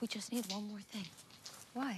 We just need one more thing. What?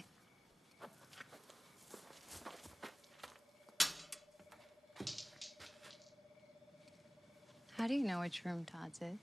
How do you know which room Todd's in?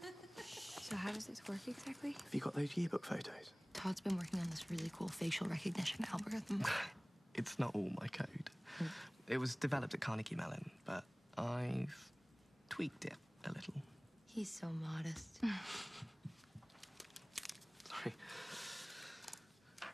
so how does this work exactly? Have you got those yearbook photos? Todd's been working on this really cool facial recognition algorithm. It's not all my code. Mm. It was developed at Carnegie Mellon, but I've tweaked it a little. He's so modest. Sorry.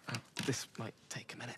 Uh, this might take a minute.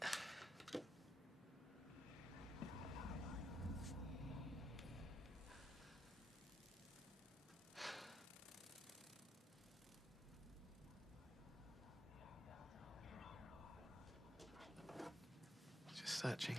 Just searching.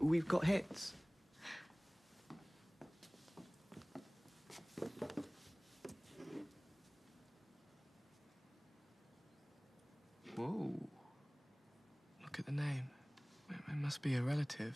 We've got hits. Whoa. Look at the name. It must be a relative.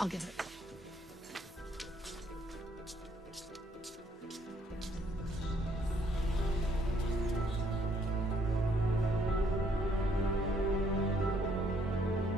I'll get it.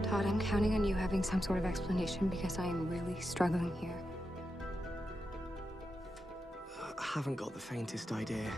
Todd, I'm counting on you having some sort of explanation because I am really struggling here. I haven't got the faintest idea.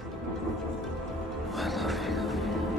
I love you.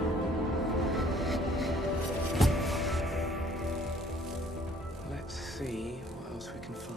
See what else we can find.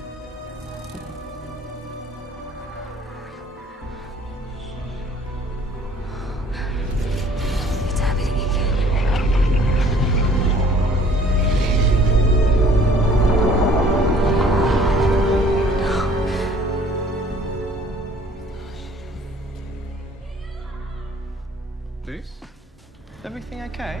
Everything okay?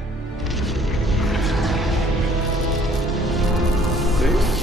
Luce?